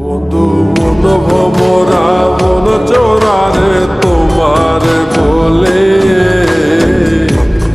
বন্ধু মন ভমরা মন চোরারে তোমার বলে।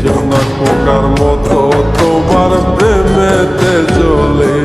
জনক পোকার মতো তোমার প্রেমেতে জ্বলে।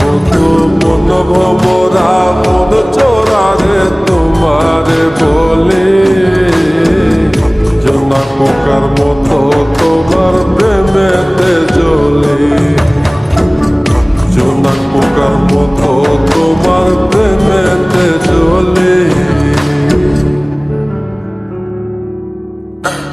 বন্ধু মন ভমরা মন চোরারে তোমার বলে। জনক পোকার মতো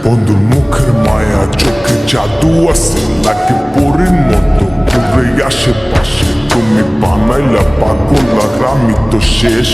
বন্ধুর মুখের মায়া, চোখে জাদু আছে লাগে পরের মতো? ঘুরে আশেপাশে তুমি বানাইলা পাগল আর তো শেষ।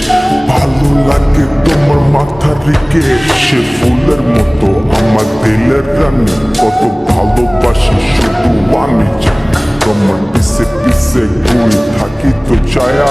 ভালো লাগে তোমার মাথা রেখে সে ফুলের মতো। আমার দিলের রানী কত ভালোবাসি, শুধু আমি জানি তোমার পিসে পিসে ঘুরে থাকি তো চায়া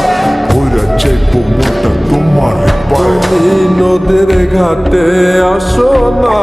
ভৈরা চাইব মোটা তোমার তুমি নদীর ঘাটে আসো না,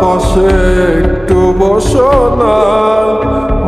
পাশে একটু বসো না।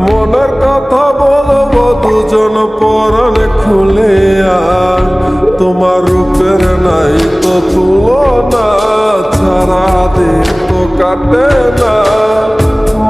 মনের কথা বলব, দুজন পরাণ খুলে আর তোমার রূপের নাই তো তুলনা, ছাড়া দিন তো কাটে না।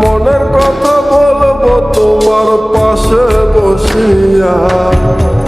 মনের কথা বলব, তোমার পাশে বসিয়া,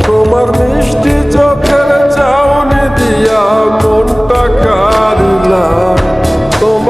তোমার মিষ্টি